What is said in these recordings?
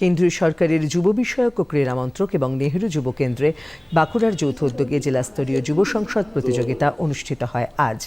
কেন্দ্রীয় সরকারের যুব বিষয়ক ও ক্রীড়া মন্ত্রক এবং নেহেরু যুব কেন্দ্রে বাঁকুড়ার যৌথ উদ্যোগে জেলাস্তরীয় যুব সংসদ প্রতিযোগিতা অনুষ্ঠিত হয় আজ।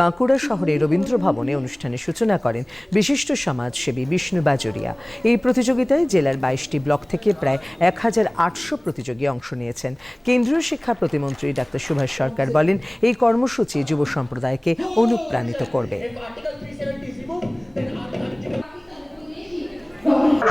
বাঁকুড়া শহরে রবীন্দ্র ভবনে অনুষ্ঠানের সূচনা করেন বিশিষ্ট সমাজসেবী বিষ্ণু বাজরিয়া। এই প্রতিযোগিতায় জেলার বাইশটি ব্লক থেকে প্রায় এক হাজার আটশো প্রতিযোগী অংশ নিয়েছেন। কেন্দ্রীয় শিক্ষা প্রতিমন্ত্রী ডাক্তার সুভাষ সরকার বলেন, এই কর্মসূচি যুব সম্প্রদায়কে অনুপ্রাণিত করবে।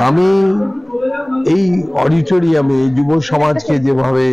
আমি এই অডিটোরিয়ামে যুব সমাজকে যেভাবে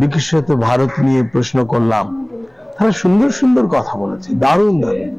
বিকশিত ভারত নিয়ে প্রশ্ন করলাম, তারা সুন্দর সুন্দর কথা বলেছে, দারুণ দারুণ।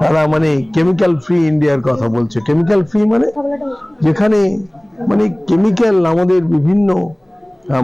তারা মানে কেমিক্যাল ফ্রি ইন্ডিয়ার কথা বলছে। কেমিক্যাল ফ্রি মানে যেখানে মানে কেমিক্যাল আমাদের বিভিন্ন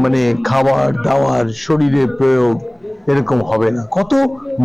মানে খাবার দাবার শরীরে প্রয়োগ এরকম হবে না। কত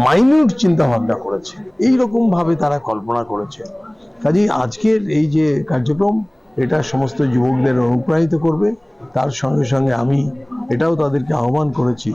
মাইনিউট চিন্তা ভাবনা করেছে। এইরকম ভাবে তারা কল্পনা করেছে। কাজেই আজকের এই যে কার্যক্রম এটা সমস্ত যুবকদের অনুপ্রাণিত করবে। তার সঙ্গে সঙ্গে আমি এটাও তাদেরকে আহ্বান করেছি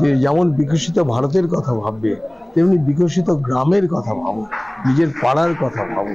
যে যেমন বিকশিত ভারতের কথা ভাববে, তেমনি বিকশিত গ্রামের কথা ভাবো নিজের পাড়ার কথা ভাবো